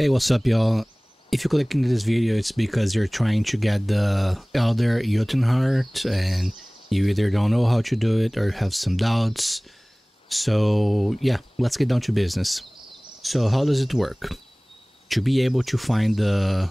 Hey, what's up, y'all? If you click into this video, it's because you're trying to get the Elder Eoten Heart and you either don't know how to do it or have some doubts. So yeah, let's get down to business. So how does it work? To be able to find the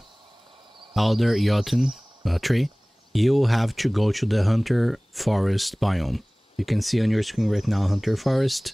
Elder Eoten uh, tree, you have to go to the Hunter Forest biome. You can see on your screen right now Hunter Forest.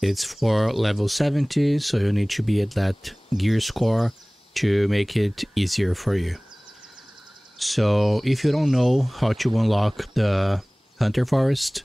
It's for level 70, so you need to be at that gear score to make it easier for you. So if you don't know how to unlock the Hunter Forest,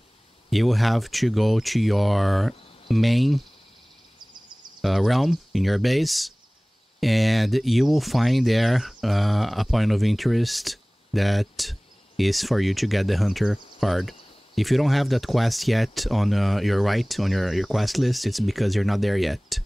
you will have to go to your main uh, realm in your base and you will find there uh, a point of interest that is for you to get the hunter card if you don't have that quest yet on uh, your right, on your, your quest list, it's because you're not there yet.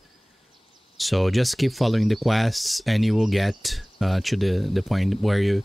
So just keep following the quests and you will get uh, to the, the point where you,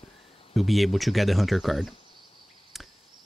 you'll be able to get the hunter card.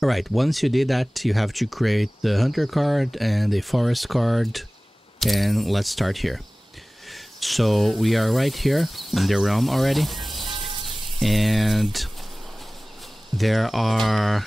Alright, once you did that, you have to create the hunter card and the forest card. And let's start here. So we are right here in the realm already. And there are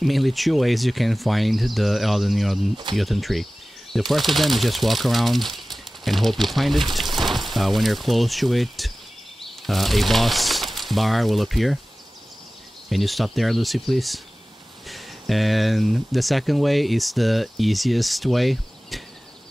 mainly two ways you can find the Elden Eoten tree. The first of them is just walk around and hope you find it. Uh, when you're close to it, uh, a boss bar will appear. Can you stop there, Lucy, please? And the second way is the easiest way.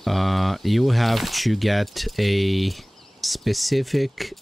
Uh, you have to get a specific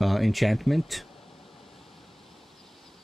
uh, enchantment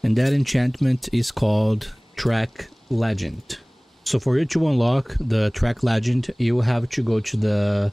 and that enchantment is called Track Legend. So for you to unlock the Track Legend, you have to go to the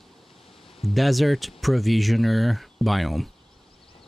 Desert Provisioner biome.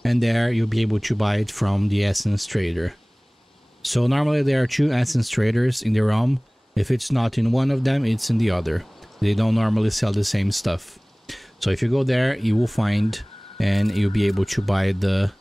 And there you'll be able to buy it from the Essence Trader. So normally there are two Essence Traders in the realm. If it's not in one of them, it's in the other. They don't normally sell the same stuff. So if you go there, you will find and you'll be able to buy the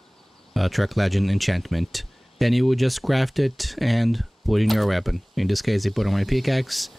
uh, Track Legend enchantment. Then you would just craft it and put in your weapon. In this case, I put on my pickaxe.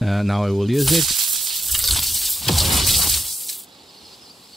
Uh, now I will use it.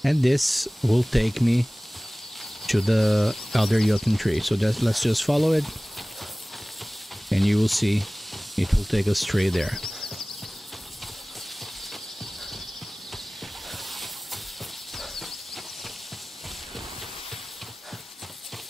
And this will take me to the Elder Eoten tree. So just, let's just follow it. And you will see it will take us straight there.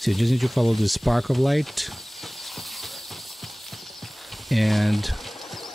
So you just need to follow the spark of light. And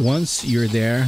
once you're there,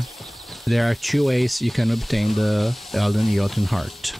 there are two ways you can obtain the Elden Eoten Heart.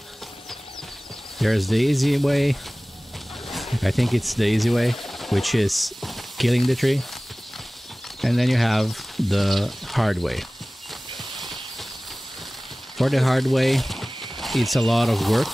There's the easy way. I think it's the easy way, which is killing the tree. And then you have the hard way. For the hard way, it's a lot of work.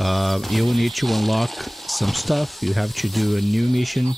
Uh, you will need to unlock some stuff. You have to do a new mission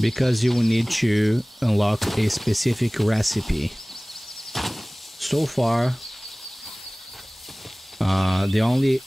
because you will need to unlock a specific recipe. So far, uh, the only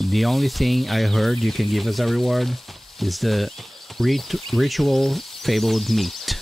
the only thing I heard you can give as a reward is the rit ritual fabled meat.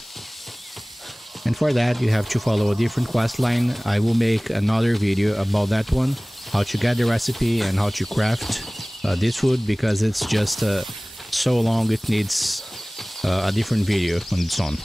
And for that, you have to follow a different quest line. I will make another video about that one, how to get the recipe and how to craft uh, this wood because it's just uh, so long it needs uh, a different video on its own.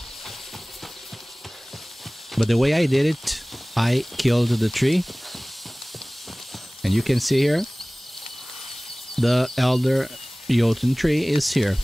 But the way I did it, I killed the tree. And you can see here, the Elder Eoten tree is here.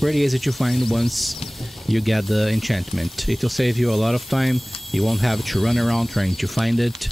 Pretty easy to find once you get the enchantment. It will save you a lot of time. You won't have to run around trying to find it.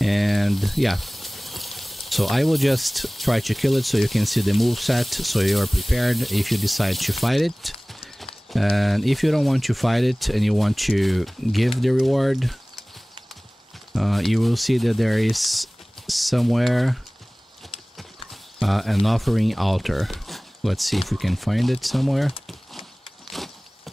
And yeah, so I will just try to kill it so you can see the move set so you are prepared if you decide to fight it. And if you don't want to fight it and you want to give the reward, uh, you will see that there is somewhere uh, an offering altar. Let's see if we can find it somewhere.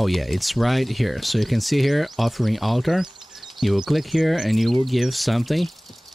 Oh yeah, it's right here. So you can see here, offering altar. You will click here and you will give something.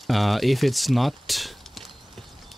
Uh, if it's not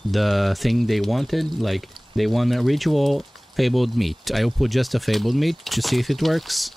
the thing they wanted. Like they want a ritual fabled meat. I will put just a fabled meat to see if it works.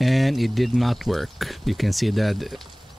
And it did not work. You can see that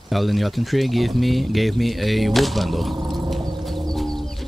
Elden Eoten tree gave me gave me a wood bundle.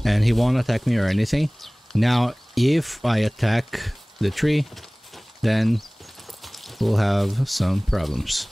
And he won't attack me or anything. Now if I attack the tree, then we'll have some problems.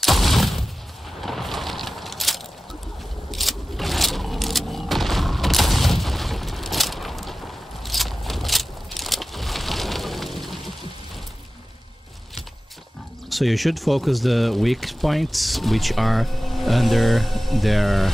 So you should focus the weak points which are under their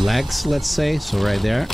legs, let's say. So right there.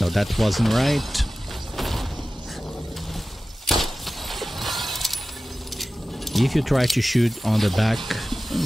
No, that wasn't right. If you try to shoot on the back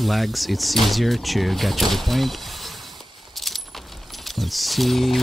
legs, it's easier to get to the point. Let's see.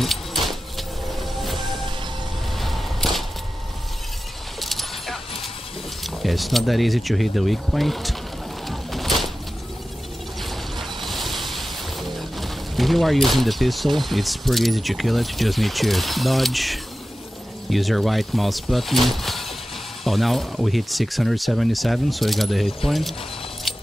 Yeah, it's not that easy to hit the weak point. If you are using the pistol, it's pretty easy to kill it. You just need to dodge, use your right mouse button. Oh, now we hit 677, so we got the hit point,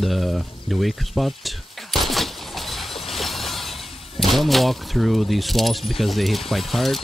the, the weak spot. And don't walk through these walls because they hit quite hard.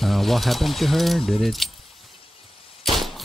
Uh, what happened to her? Did it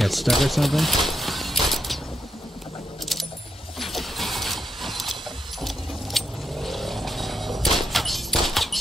get stuck or something?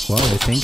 Well, I think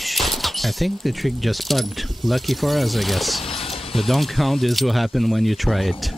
I think the trick just bugged. Lucky for us, I guess. But don't count this will happen when you try it.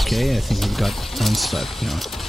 Okay, I think it got unstuck now.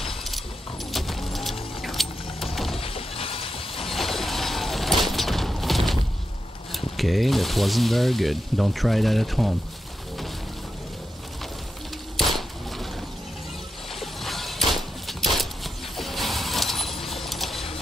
Okay, that wasn't very good. Don't try that at home.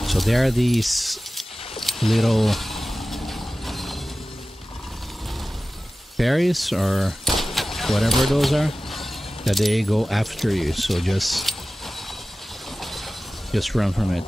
So there are these little berries or whatever those are that they go after you so just just run from it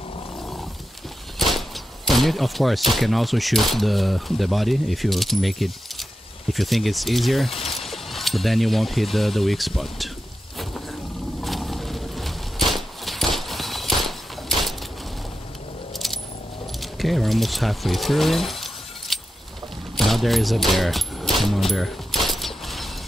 of course, you can also shoot the, the body if you make it, if you think it's easier, but then you won't hit the, the weak spot. Okay, we're almost halfway through it. Now there is a bear. Come on, bear.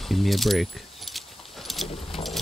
Give me a break.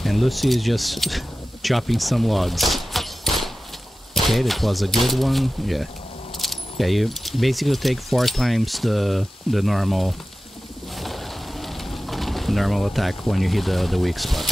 And Lucy is just chopping some logs. Okay, that was a good one. Yeah. Yeah, you basically take four times the the normal normal attack when you hit the, the weak spot.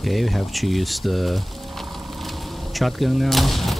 Okay, we have to use the shotgun now.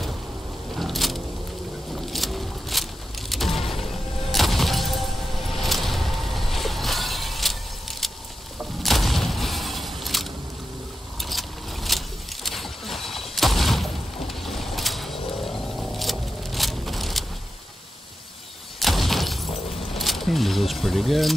Good.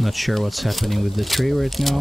Not sure what's happening with the tree right now.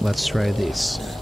Let's try this.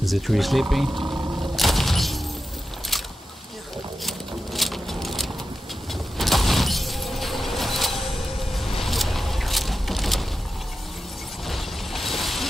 Is it tree sleeping?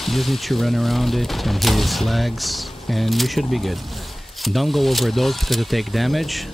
You just need to run around it and hit its legs and you should be good. Don't go over those because you take damage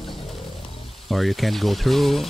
or you can't go through.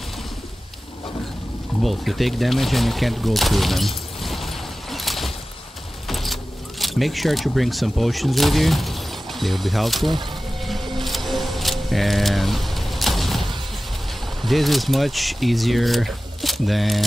Both, you take damage and you can't go through them. Make sure to bring some potions with you. They will be helpful. And this is much easier than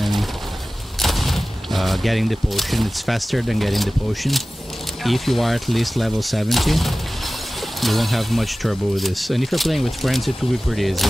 uh, getting the potion. It's faster than getting the potion. If you are at least level 70, you won't have much trouble with this. And if you're playing with friends, it will be pretty easy.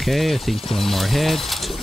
Okay, I think one more hit.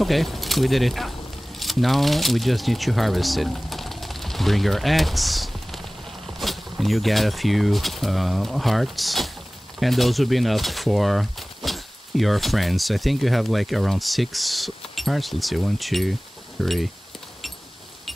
Okay, we did it. Now we just need to harvest it. Bring your axe, and you get a few uh, hearts, and those will be enough for your friends. I think you have like around six hearts. Let's see, one, two, three,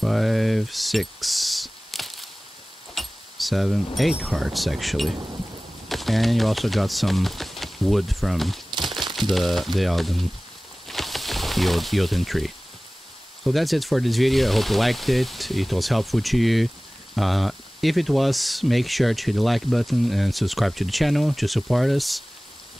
five, six, seven, eight hearts actually. And you also got some wood from the the Alden Eoten tree. So that's it for this video. I hope you liked it. It was helpful to you. Uh, if it was, make sure to hit the like button and subscribe to the channel to support us.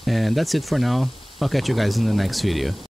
And that's it for now. I'll catch you guys in the next video.